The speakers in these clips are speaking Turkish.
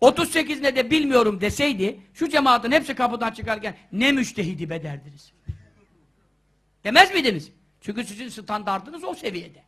38 ne de bilmiyorum deseydi şu cemaatin hepsi kapıdan çıkarken ne müştehidi be derdiniz. Demez miydiniz? Çünkü sizin standartınız o seviyede.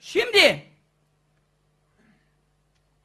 Şimdi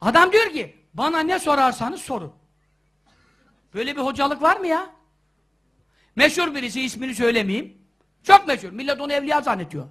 adam diyor ki bana ne sorarsanız sorun. Böyle bir hocalık var mı ya? Meşhur birisi ismini söylemeyeyim. Çok meşhur. Millet onu evliya zannediyor.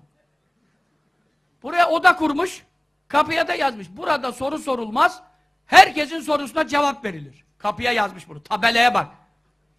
Buraya oda kurmuş. Kapıya da yazmış. Burada soru sorulmaz. Herkesin sorusuna cevap verilir. Kapıya yazmış bunu. Tabelaya bak.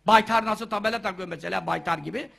Baytar nasıl tabela takıyor mesela Baytar gibi.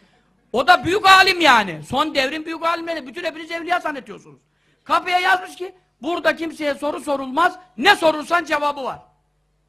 O da büyük alim yani. Son devrin büyük alimleri. Bütün hepiniz evliya zannediyorsunuz. Kapıya yazmış ki burada kimseye soru sorulmaz. Ne sorursan cevabı var.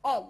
Allah.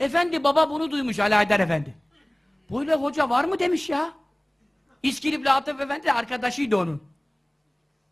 Efendi baba bunu duymuş Ali Haydar Efendi. Böyle hoca var mı demiş ya. İskilipli Atıf Efendi arkadaşıydı onun.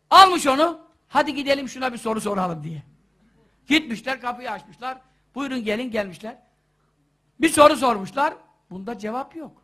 Almış onu. Hadi gidelim şuna bir soru soralım diye. Gitmişler kapıyı açmışlar. Buyurun gelin gelmişler. Bir soru sormuşlar. Bunda cevap yok.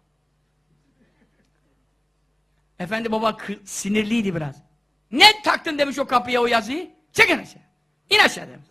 Efendi baba sinirliydi biraz. Ne taktın demiş o kapıya o yazıyı? Çıkın aşağı. İn aşağı demiş.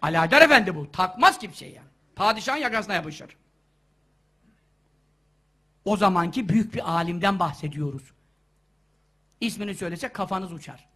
Haydar Efendi bu. Takmaz kimseye yani. Padişahın yakasına yapışır. O zamanki büyük bir alimden bahsediyoruz. İsmini söylesek kafanız uçar.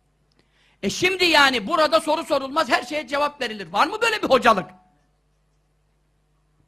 E şimdi yani burada soru sorulmaz, her şeye cevap verilir. Var mı böyle bir hocalık?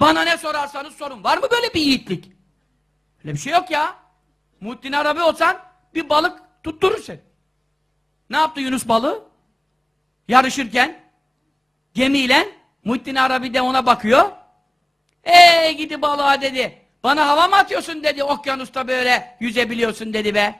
Bana ne sorarsanız sorun. Var mı böyle bir yiğitlik? Öyle bir şey yok ya. Muhittin Arabi olsan bir balık tutturur seni. Ne yaptı Yunus balığı? Yarışırken gemiyle Muhittin Arabi de ona bakıyor. Eee gidi balığa dedi. Bana hava mı atıyorsun dedi. Okyanusta böyle yüzebiliyorsun dedi be.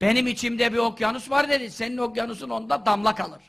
Benim içimde bir okyanus var dedi. Senin okyanusun onda damla kalır.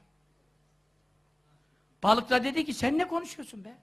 Balık da dedi ki sen ne konuşuyorsun be?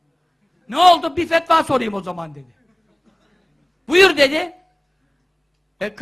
Ne oldu? Bir fetva sorayım o zaman dedi. Buyur dedi. E,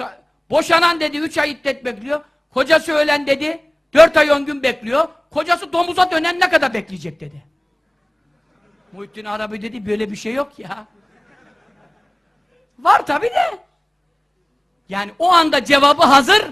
boşanan dedi üç ay iddet bekliyor. Kocası ölen dedi. Dört ay on gün bekliyor. Kocası domuza dönen ne kadar bekleyecek dedi. Muhittin Arabi dedi böyle bir şey yok ya. Var tabi de. Yani o anda cevabı hazır.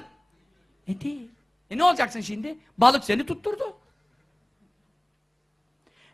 E değil. E ne olacaksın şimdi? Balık seni tutturdu.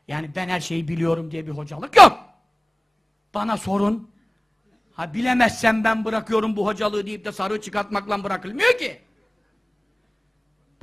Yani ben her şeyi biliyorum diye bir hocalık yok. Bana sorun. Ha bilemezsem ben bırakıyorum bu hocalığı deyip de sarığı çıkartmakla bırakılmıyor ki.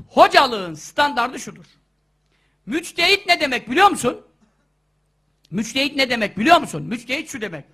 Hocalığın standardı şudur. Müçtehit ne demek biliyor musun? Müçtehit ne demek biliyor musun? Müçtehit şu demek.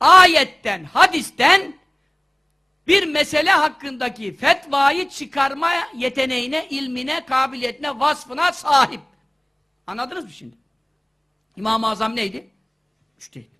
Ayetten, hadisten bir mesele hakkındaki fetvayı çıkarma yeteneğine, ilmine, kabiliyetine, vasfına sahip. Anladınız mı şimdi? İmam-ı Azam neydi? Müştehit.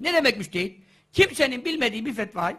Ne demek müştehit? Kimsenin bilmediği bir fetvayı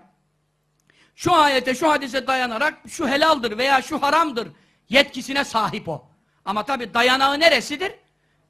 şu ayete, şu hadise dayanarak şu helaldir veya şu haramdır yetkisine sahip o. Ama tabi dayanağı neresidir?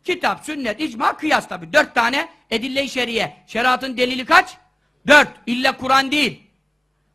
Kitap, sünnet, icma, kıyas tabi. Dört tane edille-i şeriye. Şeriatın delili kaç? Dört. İlla Kur'an değil.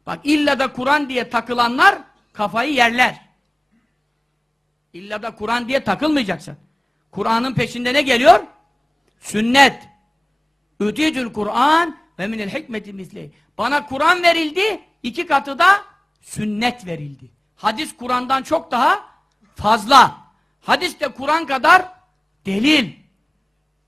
Bak illa da Kur'an diye takılanlar kafayı yerler. İlla da Kur'an diye takılmayacaksın. Kur'an'ın peşinde ne geliyor? Sünnet. Ütücül Kur'an ve minel hikmeti misli. Bana Kur'an verildi, iki katı da sünnet verildi. Hadis Kur'an'dan çok daha fazla. Hadis de Kur'an kadar delil.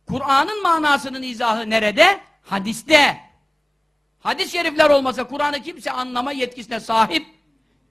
Kur'an'ın manasının izahı nerede? Hadiste. Hadis-i şerifler olmasa Kur'an'ı kimse anlama yetkisine sahip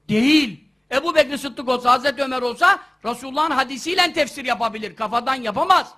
değil. Ebu Bekir Sıddık olsa, Hazreti Ömer olsa Resulullah'ın hadisiyle tefsir yapabilir. Kafadan yapamaz.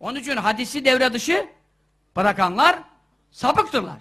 Onun için hadisi devre dışı bırakanlar sapıktırlar.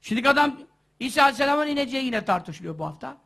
Şimdi adam İsa Aleyhisselam'ın ineceği yine tartışılıyor bu hafta.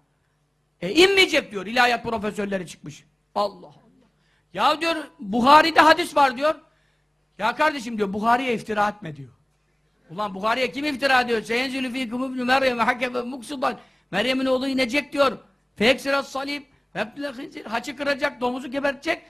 E inmeyecek diyor. İlahiyat profesörleri çıkmış. Allah Allah. Ya diyor Buhari'de hadis var diyor. Ya kardeşim diyor Buhari'ye iftira etme diyor. Ulan Buhari'ye kim iftira ediyor? Seyenzülü fîküm ibnü Meryem hakkebe muksuban. Meryem'in oğlu inecek diyor. Feksirat salib. Haçı kıracak, domuzu gebertecek.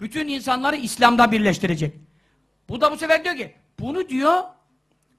Bütün insanları İslam'da birleştirecek. Bu da bu sefer diyor ki bunu diyor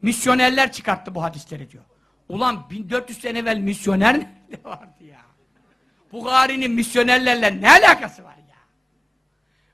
misyonerler çıkarttı bu hadisleri diyor. Ulan 1400 sene evvel misyoner nerede vardı ya? Buhari'nin misyonerlerle ne alakası var ya?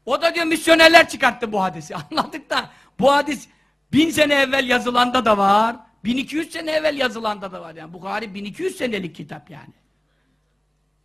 O da diyor misyonerler çıkarttı bu hadisi. Anladık da bu hadis bin sene evvel yazılanda da var. 1200 sene evvel yazılanda da var yani. Buhari 1200 senelik kitap yani.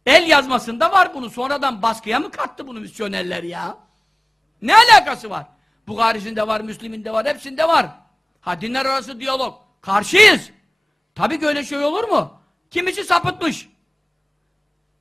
El yazmasında var bunu. Sonradan baskıya mı kattı bunu misyonerler ya? Ne alakası var? Bukhari'sinde var, Müslim'inde var, hepsinde var. Ha dinler arası diyalog. Karşıyız. Tabii ki öyle şey olur mu? Kimisi sapıtmış.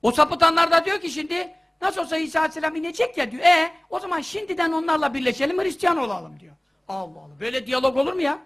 O sapıtanlar da diyor ki şimdi nasıl olsa İsa Aleyhisselam inecek ya diyor. E o zaman şimdiden onlarla birleşelim Hristiyan olalım diyor. Allah Allah. Böyle diyalog olur mu ya?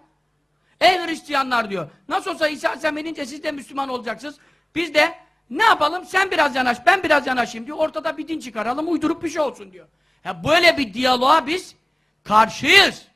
Ey Hristiyanlar diyor. Nasıl olsa İsa Aleyhisselam siz de Müslüman olacaksınız. Biz de ne yapalım? Sen biraz yanaş, ben biraz yanaşayım diyor. Ortada bir din çıkaralım, uydurup bir şey olsun diyor. Ya böyle bir diyaloğa biz karşıyız.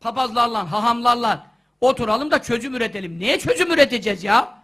Papazlarla, hahamlarla oturalım da çözüm üretelim. Neye çözüm üreteceğiz ya?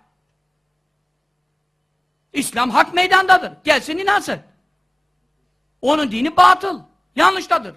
İslam hak meydandadır. Gelsin inansın. Onun dini batıl. Yanlıştadır.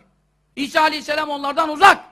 İsa Aleyhisselam onlardan uzak.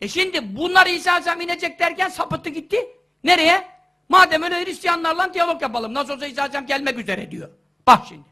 E şimdi bunlar İsa Aleyhisselam inecek derken sapıttı gitti. Nereye? Madem öyle Hristiyanlarla diyalog yapalım. Nasıl olsa İsa Aleyhisselam gelmek üzere diyor. Bak şimdi.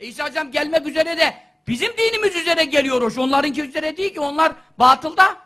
E İsa Aleyhisselam gelmek üzere de bizim dinimiz üzere geliyor hoş. Onlarınki üzere değil ki onlar batılda.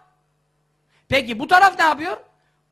Peki bu taraf ne yapıyor?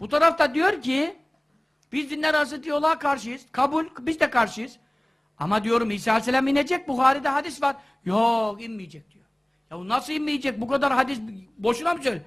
Bu taraf da diyor ki biz dinler arası diyaloğa karşıyız. Kabul, biz de karşıyız. Ama diyorum İsa Aleyhisselam inecek, Buhari'de hadis var. Yok inmeyecek. Ya nasıl inmeyecek? Bu kadar hadis boşuna mı söylüyor?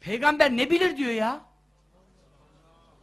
Peygamber ne bilir diyor ya?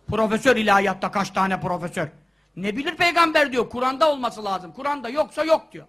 Profesör ilahiyatta kaç tane profesör? Ne bilir peygamber diyor. Kur'an'da olması lazım. Kur'an'da yoksa yok diyor.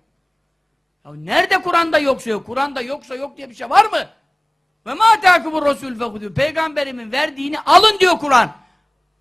Ya nerede Kur'an'da yoksa yok? Kur'an'da yoksa yok diye bir şey var mı? Ve ma takibur rasul fekudu. Peygamberimin verdiğini alın diyor Kur'an.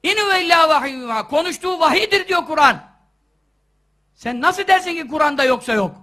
İnü ve illa vahiyyuha. Konuştuğu vahidir diyor Kur'an. Sen nasıl dersin ki Kur'an'da yoksa yok?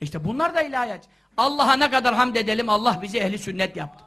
İşte bunlar da ilahiyat. Allah'a ne kadar hamd edelim Allah bizi ehli sünnet yaptı.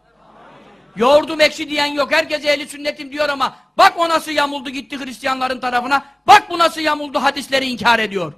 Yoğurdum ekşi diyen yok. Herkes ehli sünnetim diyor ama bak o nasıl yamuldu gitti Hristiyanların tarafına. Bak bu nasıl yamuldu hadisleri inkar ediyor.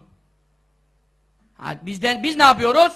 Ha, bizden biz ne yapıyoruz?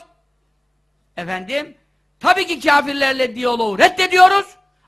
Efendim tabii ki kafirlerle diyaloğu reddediyoruz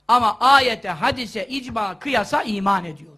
ama ayete, hadise, icma, kıyasa iman ediyoruz.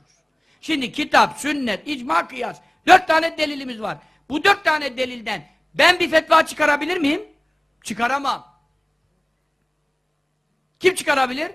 Şimdi kitap, sünnet, icma, kıyas. Dört tane delilimiz var. Bu dört tane delilden ben bir fetva çıkarabilir miyim? Çıkaramam. Kim çıkarabilir?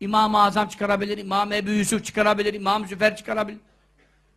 İmam-ı Azam çıkarabilir, İmam Ebu Yusuf çıkarabilir, İmam Züfer çıkarabilir,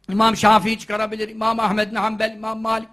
İmam Şafii çıkarabilir, İmam Ahmed bin Hanbel, İmam Malik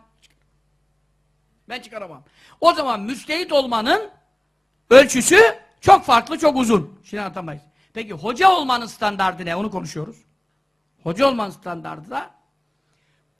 Ben çıkaramam. O zaman müstehit olmanın ölçüsü çok farklı, çok uzun. Şimdi anlatamayız. Peki hoca olmanın standardı ne? Onu konuşuyoruz. Hoca olmanın standardı da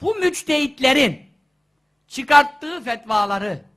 bu müçtehitlerin çıkarttığı fetvaları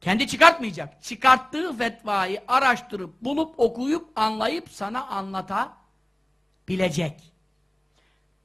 kendi çıkartmayacak. Çıkarttığı fetvayı araştırıp, bulup, okuyup, anlayıp sana anlatabilecek.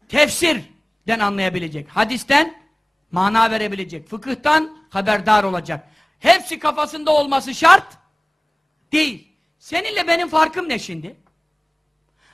Tefsirden anlayabilecek. Hadisten mana verebilecek. Fıkıhtan haberdar olacak. Hepsi kafasında olması şart değil. Seninle benim farkım ne şimdi?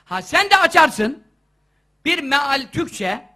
Ha sen de açarsın bir meal Türkçe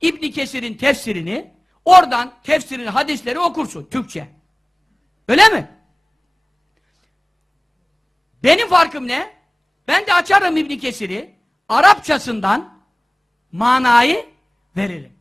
İbn Kesir'in tefsirini oradan tefsirin hadisleri okursun Türkçe. Öyle mi? Benim farkım ne? Ben de açarım İbn Kesir'i Arapçasından manayı veririm.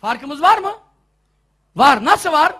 Farkımız var mı? Var. Nasıl var?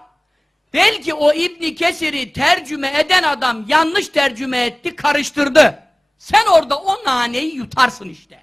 Belki o İbn Kesir'i tercüme eden adam yanlış tercüme etti, karıştırdı. Sen orada o naneyi yutarsın işte.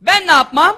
Ben ne yapmam?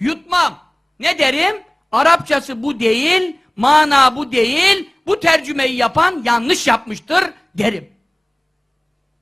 Yutmam. Ne derim? Arapçası bu değil, mana bu değil, bu tercümeyi yapan yanlış yapmıştır derim.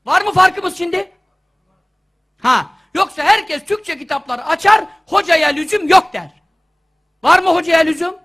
Var mı farkımız şimdi? Ha, yoksa herkes Türkçe kitapları açar, hocaya lüzum yok der. Var mı hocaya lüzum?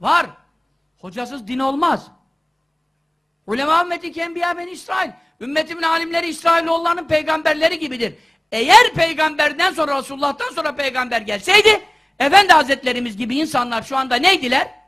Var. Hocasız din olmaz. Ulema ümmeti kenbiya ben İsrail. Ümmetimin alimleri İsrailoğullarının peygamberleri gibidir. Eğer peygamberden sonra Resulullah'tan sonra peygamber gelseydi Efendi Hazretlerimiz gibi insanlar şu anda neydiler?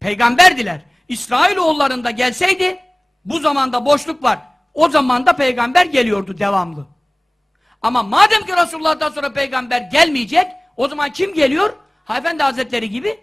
Peygamberdiler. İsrailoğullarında gelseydi bu zamanda boşluk var. O zaman da peygamber geliyordu devamlı. Ama madem ki Resulullah'tan sonra peygamber gelmeyecek o zaman kim geliyor? Ha Efendi Hazretleri gibi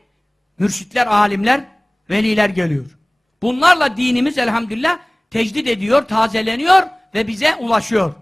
mürşitler, alimler, veliler geliyor. Bunlarla dinimiz elhamdülillah tecdit ediyor, tazeleniyor ve bize ulaşıyor.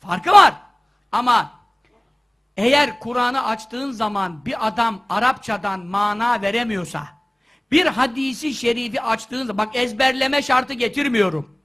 Farkı var. Ama eğer Kur'an'ı açtığın zaman bir adam Arapçadan mana veremiyorsa, bir hadisi şerifi açtığın zaman, bak ezberleme şartı getirmiyorum.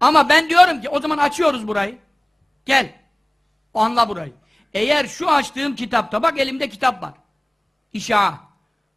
Ama ben diyorum ki o zaman açıyoruz burayı. Gel. Anla burayı. Eğer şu açtığım kitapta, bak elimde kitap var. İşa.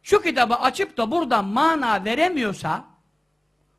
Şu kitabı açıp da buradan mana veremiyorsa,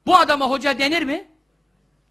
bu adama hoca denir mi?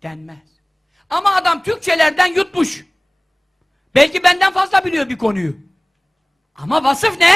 Denmez. Ama adam Türkçelerden yutmuş. Belki benden fazla biliyor bir konuyu. Ama vasıf ne?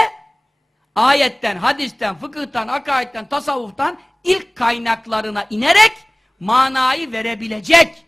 Ayetten, hadisten, fıkıhtan, akaidden, tasavvuftan ilk kaynaklarına inerek manayı verebilecek.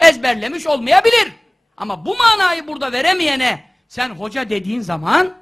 Ezberlemiş olmayabilir. Ama bu manayı burada veremeyene sen hoca dediğin zaman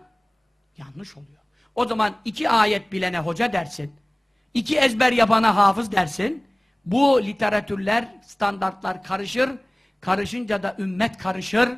yanlış oluyor. O zaman iki ayet bilene hoca dersin. iki ezber yapana hafız dersin. Bu literatürler, standartlar karışır. Karışınca da ümmet karışır.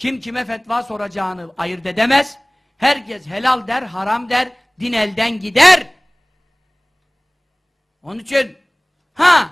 Kim kime fetva soracağını ayırt edemez. Herkes helal der, haram der, din elden gider. Onun için ha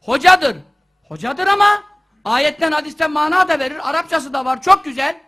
hocadır. Hocadır ama ayetten hadisten mana da verir. Arapçası da var. Çok güzel.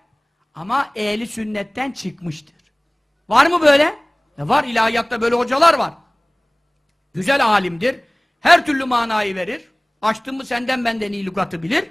Ama ehli sünnetten çıkmıştır. Var mı böyle? E var. ilahiyatta böyle hocalar var. Güzel alimdir. Her türlü manayı verir. Açtın mı senden benden iyi lügatı bilir.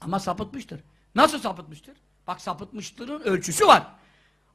Ama sapıtmıştır. Nasıl sapıtmıştır? Bak sapıtmışlığın ölçüsü var.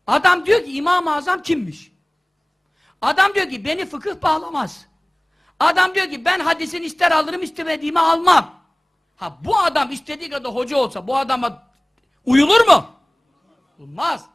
Adam diyor ki İmam-ı Azam kimmiş? Adam diyor ki beni fıkıh bağlamaz. Adam diyor ki ben hadisin ister alırım istemediğimi almam. Ha bu adam istediği kadar hoca olsa bu adama uyulur mu? Olmaz.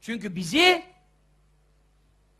Çünkü bizi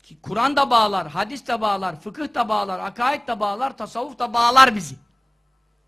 ki Kur'an da bağlar, hadis de bağlar, fıkıh da bağlar, akaid de bağlar, tasavvuf da bağlar bizi.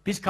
Biz